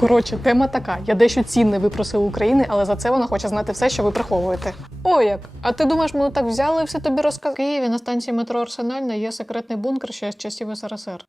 Коротше, тема така: я дещо цінне випросив України, але за це вона хоче знати все, що ви приховуєте. О, як! А ти думаєш, ми так взяли і все тобі розказали? В Києві на станції метро Арсенальна є секретний бункер ще з часів СРСР.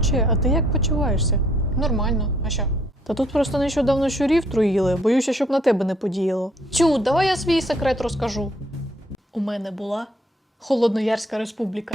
Че, а ти як почуваєшся? Нормально, а що? Та тут просто нещодавно щурів труїли, боюся, щоб на тебе не подіяло. Тю, давай я свій секрет розкажу. У мене була Холодноярська республіка.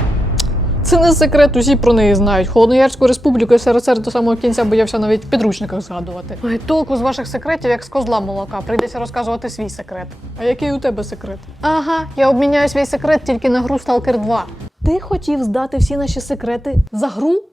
Це не секрет, усі про неї знають. Холодноярську республіку СРСР до самого кінця боявся навіть в підручниках згадувати. Ой, толку з ваших секретів, як з козла молока. Прийдеться розказувати свій секрет. А який у тебе секрет? Ага, я обміняю свій секрет тільки на гру Stalker 2. Ти хотів здати всі наші секрети за гру?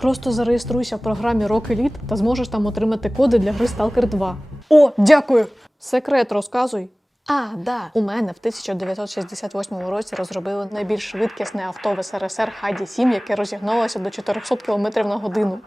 Просто зареєструйся в програмі Rock Elite та зможеш там отримати коди для гри Stalker 2. О, дякую! Секрет розказуй. А, да. У мене в 1968 році розробили найбільш швидкісне авто в СРСР Хаді 7, яке розігналося до 400 км на годину.